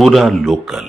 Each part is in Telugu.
Pura local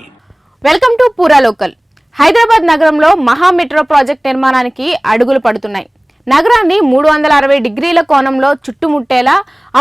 welcome to Pura local Hyderabad నగరంలో మహా మెట్రో ప్రాజెక్ట్ నిర్మాణానికి అడుగులు పడుతున్నాయి. నగరాన్ని మూడు వందల అరవై డిగ్రీల కోణంలో చుట్టుముట్టేలా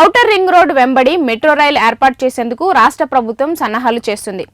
ఔటర్ రింగ్ రోడ్ వెంబడి మెట్రో రైలు ఏర్పాటు చేసేందుకు రాష్ట్ర ప్రభుత్వం సన్నాహాలు చేస్తుంది.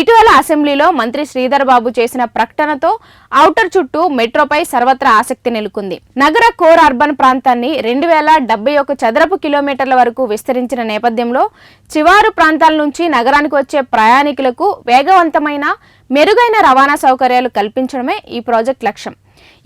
ఇటీవల అసెంబ్లీలో మంత్రి శ్రీధర్ బాబు చేసిన ప్రకటనతో ఔటర్ చుట్టూ మెట్రోపై సర్వత్రా ఆసక్తి నెలకొంది. నగర కోర్ అర్బన్ ప్రాంతాన్ని రెండు వేల డెబ్బై ఒక చదరపు కిలోమీటర్ల వరకు విస్తరించిన నేపథ్యంలో చివారు ప్రాంతాల నుంచి నగరానికి వచ్చే ప్రయాణికులకు వేగవంతమైన మెరుగైన రవాణా సౌకర్యాలు కల్పించడమే ఈ ప్రాజెక్ట్ లక్ష్యం.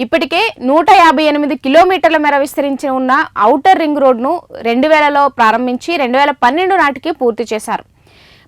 ఇప్పటికే నూట యాభై ఎనిమిది కిలోమీటర్ల మేర విస్తరించి ఉన్న ఔటర్ రింగ్ రోడ్ను రెండు వేలలో ప్రారంభించి రెండు వేల పన్నెండు నాటికి పూర్తి చేశారు.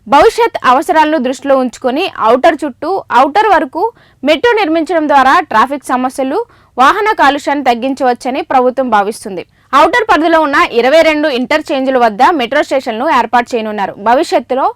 భవిష్యత్ అవసరాలను దృష్టిలో ఉంచుకొని ఔటర్ చుట్టూ ఔటర్ వరకు మెట్రో నిర్మించడం ద్వారా ట్రాఫిక్ సమస్యలు వాహన కాలుష్యాన్ని తగ్గించవచ్చని ప్రభుత్వం భావిస్తుంది. ఔటర్ పరిధిలో ఉన్న ఇరవై రెండు ఇంటర్చేంజ్ల వద్ద మెట్రో స్టేషన్లు ఏర్పాటు చేయనున్నారు. భవిష్యత్తులో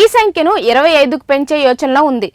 ఈ సంఖ్యను ఇరవై ఐదుకు పెంచే యోచనలో ఉంది.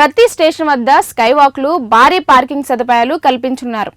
ప్రతి స్టేషన్ వద్ద స్కై వాక్లు భారీ పార్కింగ్ సదుపాయాలు కల్పించున్నారు.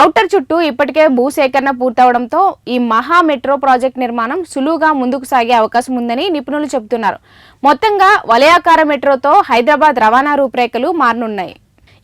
ఔటర్ చుట్టూ ఇప్పటికే భూసేకరణ పూర్తవడంతో ఈ మహా మెట్రో ప్రాజెక్ట్ నిర్మాణం సులువుగా ముందుకు సాగే అవకాశం ఉందని నిపుణులు చెబుతున్నారు. మొత్తంగా వలయాకార మెట్రోతో హైదరాబాద్ రవాణా రూపురేఖలు మారనున్నాయి.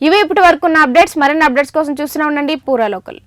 ఇవి ఇప్పటి వరకు ఉన్న అప్డేట్స్. మరిన్ని అప్డేట్స్ కోసం చూస్తూనే ఉండండి పూరా లోకల్.